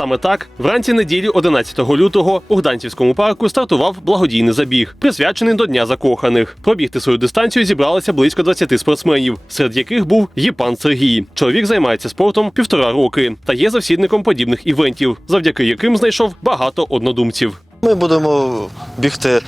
Саме так, вранці неділі 11 лютого у Гданцівському парку стартував благодійний забіг, присвячений до Дня закоханих. Пробігти свою дистанцію зібралося близько 20 спортсменів, серед яких був Єпан Сергій. Чоловік займається спортом півтора роки та є завсідником подібних івентів, завдяки яким знайшов багато однодумців. Ми будемо бігти е,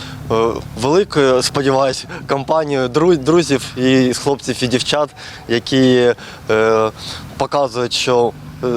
великою, сподіваюсь, компанією друзів і хлопців і дівчат, які е, показують, що е,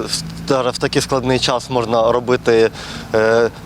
в такий складний час можна робити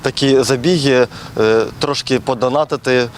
такі забіги, трошки подонатити.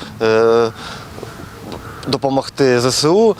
Допомогти ЗСУ,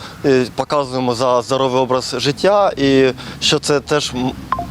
показуємо за здоровий образ життя, і що це теж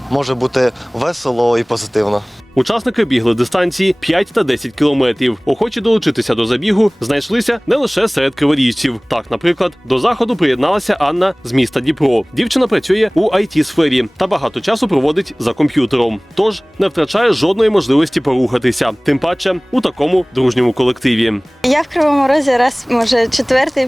може бути весело і позитивно. Учасники бігли дистанції 5 та 10 кілометрів. Охочі долучитися до забігу знайшлися не лише серед криворіжців. Так, наприклад, до заходу приєдналася Анна з міста Дніпро. Дівчина працює у it сфері та багато часу проводить за комп'ютером. Тож не втрачає жодної можливості порухатися, тим паче у такому дружньому колективі. Я в Кривому Розі раз, може, четвертий,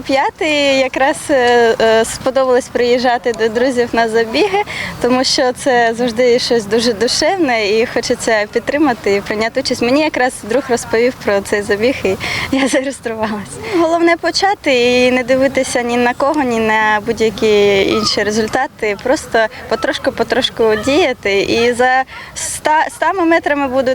п'ятий. Якраз е, е, сподобалось приїжджати до друзів на забіги, тому що це завжди щось дуже душевне і хочеться підтримати і прийняти участь. Мені якраз друг розповів про цей забіг, і я зареєструвалася. Головне почати і не дивитися ні на кого, ні на будь-які інші результати. Просто потрошку-потрошку діяти. І за 100, 100 метрами буду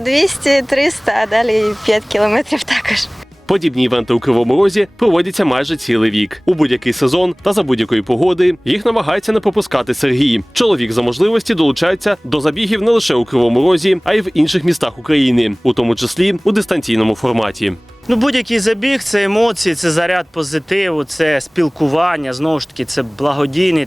200, 300, а далі 5 кілометрів також. Подібні івенти у Кривому Розі проводяться майже цілий рік. У будь-який сезон та за будь-якої погоди їх намагається не пропускати Сергій. Чоловік за можливості долучається до забігів не лише у Кривому Розі, а й в інших містах України, у тому числі у дистанційному форматі. Ну, будь-який забіг це емоції, це заряд позитиву, це спілкування. Знову ж таки, це благодійний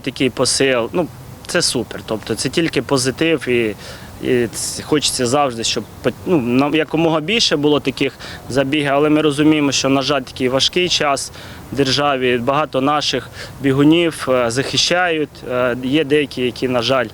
такий посил. Ну, це супер. Тобто це тільки позитив і. І хочеться завжди, щоб ну, якомога більше було таких забігів, але ми розуміємо, що, на жаль, такий важкий час в державі. Багато наших бігунів е, захищають. Е, Є деякі, які, на жаль,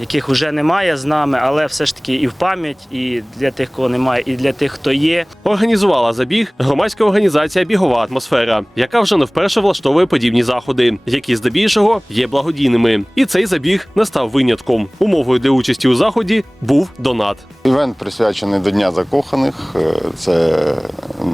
яких вже немає з нами, але все ж таки і в пам'ять, і для тих, кого немає, і для тих, хто є. Організувала забіг громадська організація Бігова атмосфера, яка вже не вперше влаштовує подібні заходи, які здебільшого є благодійними. І цей забіг не став винятком. Умовою для участі у заході був донат. Івент присвячений до Дня закоханих. Е, Це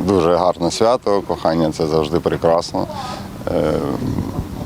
дуже гарне свято. Кохання це завжди прекрасно.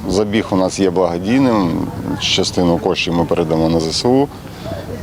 Забіг у нас є благодійним. Частину коштів ми передамо на ЗСУ.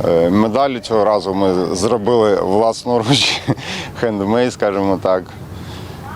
Е, Медалі цього разу ми зробили власноруч, хендмейд, скажімо так.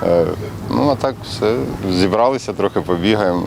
Е, Ну а так все. Зібралися, трохи побігаємо.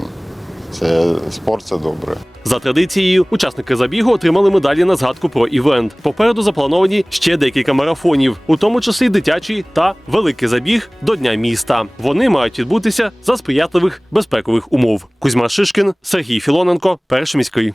Це спорт це добре. За традицією, учасники забігу отримали медалі на згадку про івент. Попереду заплановані ще декілька марафонів, у тому числі дитячий та великий забіг до Дня міста. Вони мають відбутися за сприятливих безпекових умов. Кузьма Шишкін, Сергій Філоненко, перший міський.